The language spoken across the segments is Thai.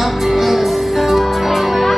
ครับเออ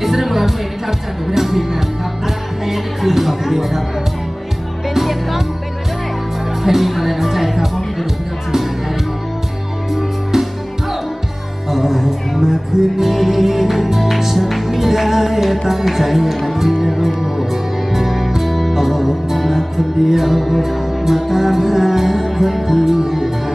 อิสระมอเพลงนะครับจากหนูพนักทีมงานครับรักแท้นี่คือขอบคุณด้วยครับเป็นเทียมกล้องเป็นไว้ด้วยใครมีอะไรน้ำใจครับเพราะมีกระดูกพนักทีมงานได้ครับออกมาคืนนี้ฉันไม่ได้ตั้งใจอย่างเดียวออกมาคนเดียว มาตามหาคนที่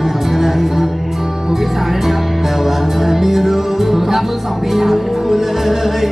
ห่างไก ลผมพิสารนะครับแต่ว่าไม่รู้ผมทำมือสองปีสามนะครับเลย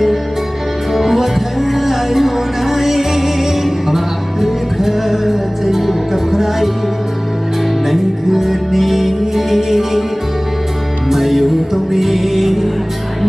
ว่าเธออยู่ไหนขอบคุณครับหรือเธอจะอยู่กับใคร ในคืนนี้ มาอยู่ตรงนี้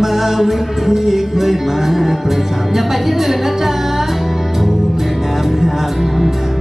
มาวิกที่เคยมาประจำอย่าไปที่อื่นนะจ๊ะโอ้แม่งามทาง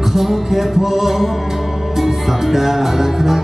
ขอแค่พบ สัปดาห์ละครั้ง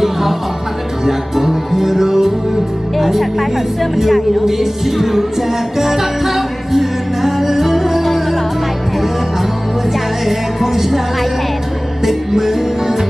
ยิงขอสองพันได้ไหมอยากบอกให้รู้เอ๊ะฉันไปขอเสื้อมันใหญ่เนอะมีคิดถึงจากกันคืนนั้นเหรอลายแขเธนอเอาใจของฉันลายแขนติดมือ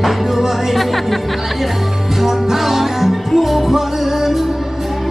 ไปด้วยอะไรนี่นะทำกลางผู้คน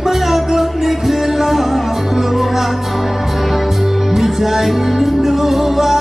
เมื่อกลบในคืนหลอกลวงมีใจหนึ่งดวง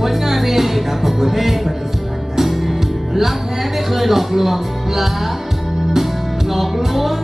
ผลงานเพลงครับขอบคุณที่ปฏิสัมพันธ์นะรักแท้ไม่เคยหลอกลวงหลาหลอกลวง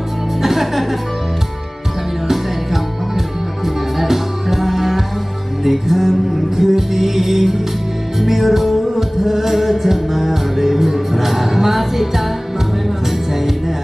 ถ้ามีน้ำใจนะครับก็ให้เราทีมงานได้นะครับครับในค่ำคืนนี้ ไม่รู้เธอจะมาหรือเปล่ามาสิจ้ามาไม่มาใจหนา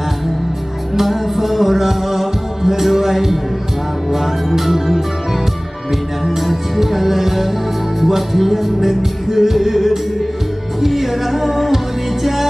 มาเฝ้ารอเธอด้วย พียงหนึ่งคืน ที่เราได้เจอ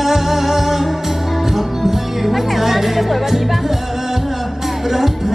ทำให้หัวใจฉันเธอรักเธ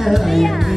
อ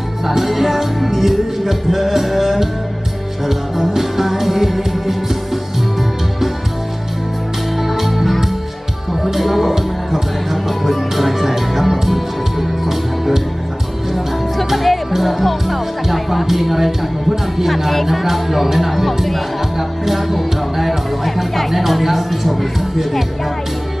งวะเพลงอะไรจากหนูผู้นำทีมงานนะครับลองแนะนำเป็นที่มานะครับเพื่อผมเราได้เราร้อยขั้นต่ำแน่นอนครับที่ชมอีกสักคืนหแขนึ่งนนะคใหรัญ่บ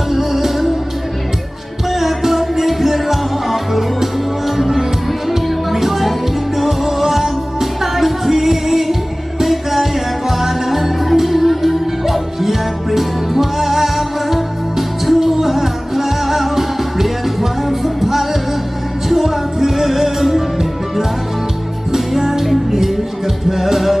กับเธอ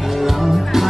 ตลอดไป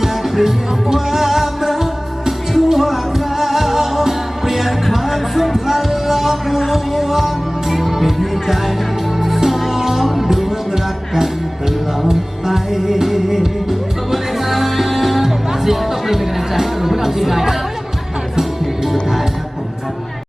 อยากเปลี่ยนความรักชั่วคราวเปลี่ยนความสัมพันธ์หลอกลวงเป็นให้ใจสองดวงรักกันตลอดไป